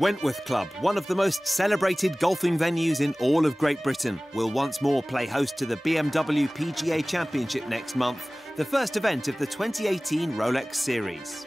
Wentworth Club, one of the most celebrated golfing venues in all of Great Britain, will once more play host to the BMW PGA Championship next month, the first event of the 2018 Rolex Series.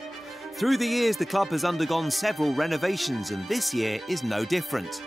Through the years, the club has undergone several renovations, and this year is no different.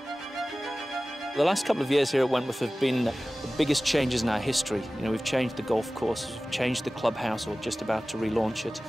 The last couple of years here at Wentworth have been the biggest changes in our history. You know, we've changed the golf course, we've changed the clubhouse, or just about to relaunch it,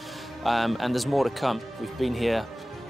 um, and there's more to come. We've been here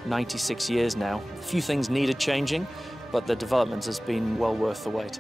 96 years now. A few things needed changing, but the development has been well worth the wait.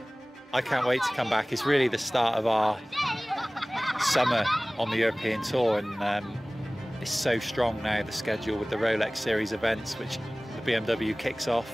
I can't wait to come back. It's really the start of our summer on the European Tour, and um, it's so strong now, the schedule with the Rolex Series events, which the BMW kicks off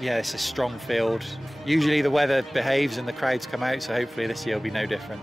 yeah, it's a strong field. Usually the weather behaves and the crowds come out, so hopefully this year will be no different.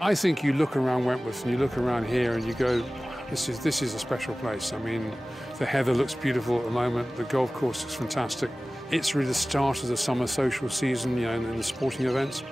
I think you look around Wentworth and you look around here and you go, this is, this is a special place. I mean, the heather looks beautiful at the moment, the golf course is fantastic. It's really the start of the summer social season, you know, in the sporting events.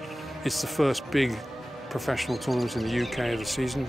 It's the first big professional tournament in the UK of the season,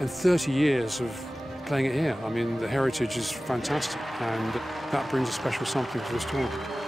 and 30 years of playing it here. I mean, the heritage is fantastic, and that brings a special something to this tournament.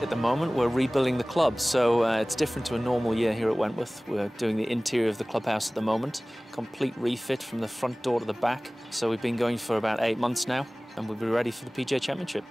At the moment, we're rebuilding the club, so uh, it's different to a normal year here at Wentworth. We're doing the interior of the clubhouse at the moment, complete refit from the front door to the back. So we've been going for about eight months now, and we'll be ready for the PGA Championship.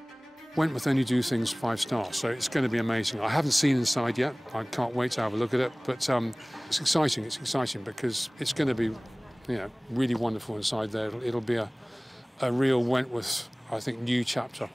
Wentworth only do things five stars, so it's going to be amazing. I haven't seen inside yet. I can't wait to have a look at it, but um, it's exciting. It's exciting because it's going to be you know, really wonderful inside there. It'll, it'll be a, a real Wentworth, I think, new chapter.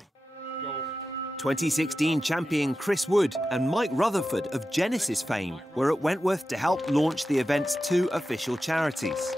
2016 champion Chris Wood and Mike Rutherford of Genesis fame were at Wentworth to help launch the event's two official charities.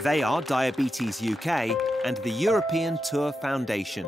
They are Diabetes UK and the European Tour Foundation.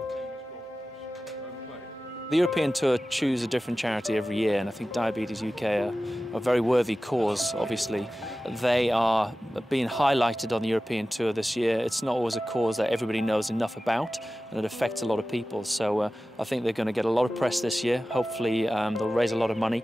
The European Tour choose a different charity every year, and I think Diabetes UK are a very worthy cause, obviously. They are being highlighted on the European Tour this year. It's not always a cause that everybody knows enough about, and it affects a lot of people. So uh, I think they're going to get a lot of press this year. Hopefully um, they'll raise a lot of money.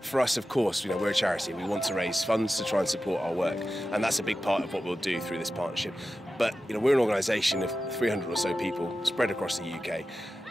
For us, of course, you know, we're a charity. We want to raise funds to try and support our work, and that's a big part of what we'll do through this partnership. But you know, we're an organisation of 300 or so people spread across the UK,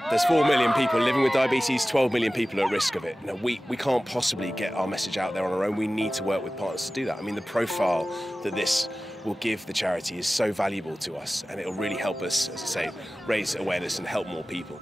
there's 4 million people living with diabetes, 12 million people at risk of it. Know, we, we can't possibly get our message out there on our own. We need to work with partners to do that. I mean, the profile that this will give the charity is so valuable to us, and it'll really help us, as I say, raise awareness and help more people.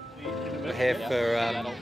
We're here for um,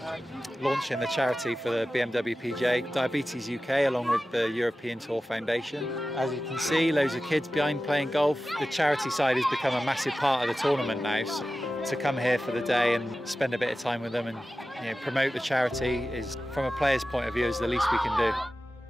launching the charity for the BMW PGA Diabetes UK along with the European Tour Foundation. As you can see, loads of kids behind playing golf. The charity side has become a massive part of the tournament now. So to come here for the day and spend a bit of time with them and you know, promote the charity is, from a player's point of view, is the least we can do.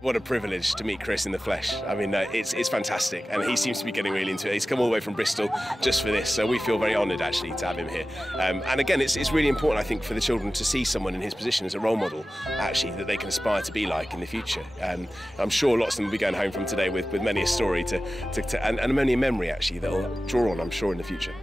What a privilege to meet Chris in the flesh. I mean, uh, it's, it's fantastic, and he seems to be getting really into it. He's come all the way from Bristol just for this, so we feel very honoured actually to have him here. Um, and again, it's, it's really important, I think, for the children to see someone in his position as a role model, actually, that they can aspire to be like in the future. Um, I'm sure lots of them will be going home from today with, with many a story to, to, to and, and many a memory actually that will draw on, I'm sure, in the future.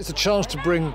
It's a chance to bring,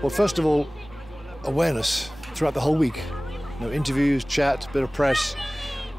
well, first of all, awareness throughout the whole week. You know, interviews, chat, bit of press.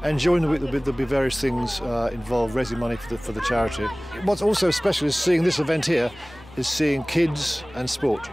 And during the week, there'll be, there'll be various things uh, involved, raising money for the, for the charity. What's also special is seeing this event here, is seeing kids and sport.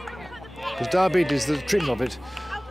Because diabetes, is the treatment of it,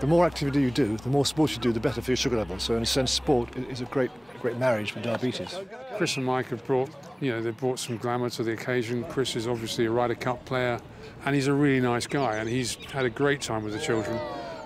the more activity you do, the more sport you do, the better for your sugar level. So in a sense, sport is a great, great marriage for diabetes. Chris and Mike have brought, you know, they've brought some glamour to the occasion. Chris is obviously a Ryder Cup player, and he's a really nice guy, and he's had a great time with the children.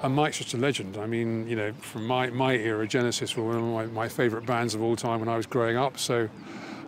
And Mike's just a legend. I mean, you know, from my, my era, Genesis were one of my, my favourite bands of all time when I was growing up. So,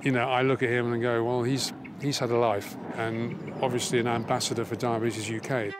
you know, I look at him and go, well, he's, he's had a life, and obviously an ambassador for Diabetes UK.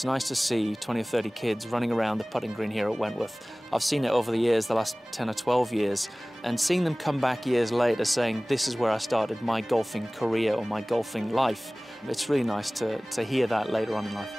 It's nice to see 20 or 30 kids running around the putting green here at Wentworth. I've seen it over the years, the last 10 or 12 years, and seeing them come back years later saying, this is where I started my golfing career or my golfing life. It's really nice to, to hear that later on in life.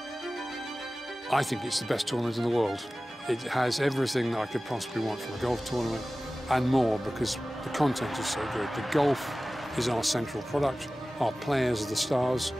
I think it's the best tournament in the world. It has everything that I could possibly want from a golf tournament and more because the content is so good. The golf is our central product, our players are the stars,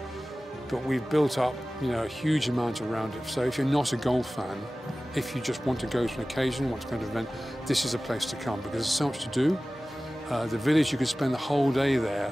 but we've built up you know, a huge amount around it. So if you're not a golf fan, if you just want to go to an occasion, want to go to an event, this is a place to come because there's so much to do. Uh, the village, you could spend the whole day there.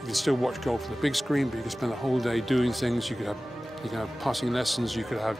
You can still watch golf on the big screen, but you can spend the whole day doing things. You could have You can have putting lessons, you could have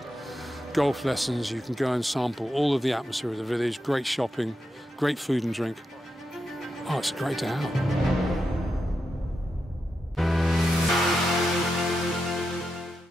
golf lessons, you can go and sample all of the atmosphere of the village, great shopping, great food and drink. Oh, it's great to out.